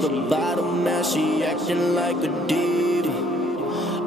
the bottom, now she acting like a diva.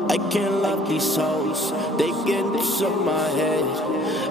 I can't love these hoes, they get to my head.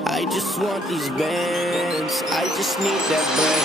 I just want these bands, I just need that bread.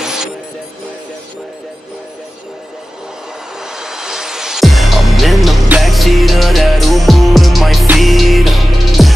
I'm in the backseat of that Uber with my feet up.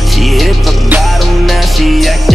She hit the bottom, now she acting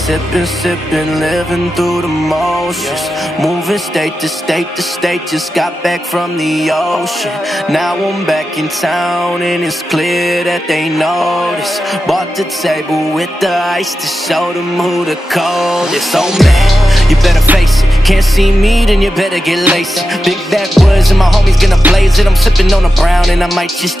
been sipping, living through the motions. Moving state to state to state, just got back from the ocean. Now I'm back in town and it's clear that they notice. Bought the table with the ice to show them who the coldest. Oh man, you better face it. Can't see me, then you better get lazy. Big backwoods and my homies gonna blaze it. I'm sipping on a brown and I might just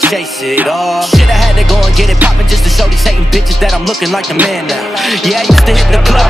chase it. Oh, shit, I had to go and get it poppin' just to show these hating bitches that I'm looking like the man now. Yeah, I used to hit the club,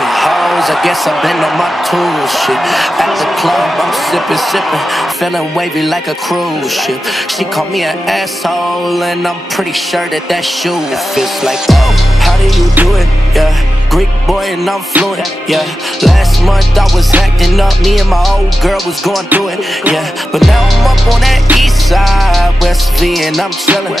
guess I've been on my tool shit. At the club, I'm sipping, sipping. Feeling wavy like a cruise ship. She called me an asshole, and I'm pretty sure that that shoe fits like, oh, how do you do it? Yeah. Greek boy and I'm fluent, yeah. Last month I was acting up, me and my old girl was going through it, yeah. But now I'm up on that east side, West V, and I'm chillin'.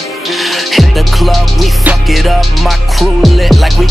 Hit the club, we fuck it up, my crew lit like we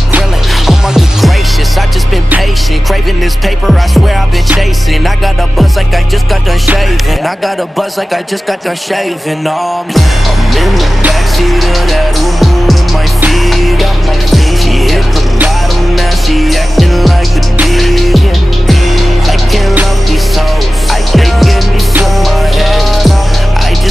this paper, I swear I've been chasing. I got a buzz like I just got done shaving. I got a buzz like I just got done shaving. Oh, I'm, I'm in the backseat of that Uber with my feet.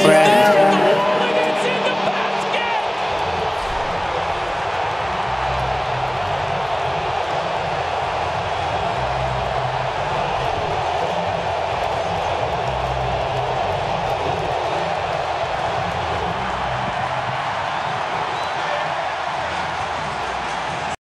breath.